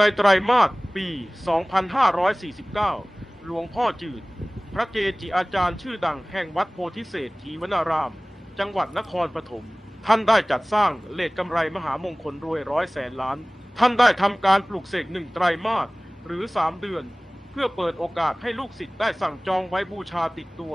ในไตรมาสปี 2549 หลวงพ่อจืด พระเกจิอาจารย์ชื่อดังแห่งวัดโพธิเศรษฐีวนาราม จังหวัดนครปฐม ท่านได้จัดสร้างเลขกำไรมหามงคลรวยร้อยแสนล้าน ท่านได้ทำการปลูกเสกหนึ่งไตรมาสหรือ 3 เดือน เพื่อเปิดโอกาสให้ลูกศิษย์ได้สั่งจองไว้บูชาติดตัว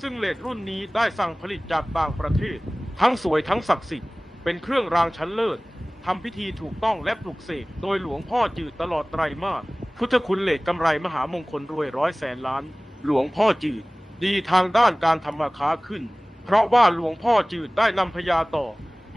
ซึ่งเลขรุ่นนี้ได้สั่งผลิตจากต่างประเทศ ทั้งสวยทั้งศักดิ์สิทธิ์ เป็นเครื่องรางชั้นเลิศ ทำพิธีถูกต้องและปลุกเสกโดยหลวงพ่อจืดตลอดไตรมาสพุทธคุณเหล็กกำไรมหามงคลรวยร้อยแสนล้าน หลวงพ่อจืด ดีทางด้านการทำมาค้าขึ้น เพราะว่าหลวงพ่อจืดได้นำพญาต่อ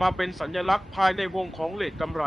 มาเป็นสัญลักษณ์ภายในวงของเหล็กกำไร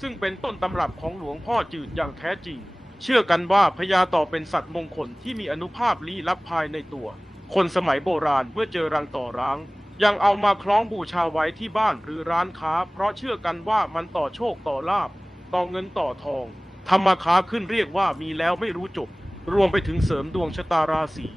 ซึ่งเป็นต้นตำรับของหลวงพ่อจืดอย่างแท้จริง เชื่อกันว่าพญาต่อเป็นสัตว์มงคลที่มีอนุภาพลี้ลับภายในตัว คนสมัยโบราณเมื่อเจอรังต่อร้าง ยังเอามาคล้องบูชาไว้ที่บ้านหรือร้านค้า เพราะเชื่อกันว่ามันต่อโชคต่อลาบต่อเงินต่อทองทำมาค้าขึ้นเรียกว่ามีแล้วไม่รู้จบ รวมไปถึงเสริมดวงชะตาราศี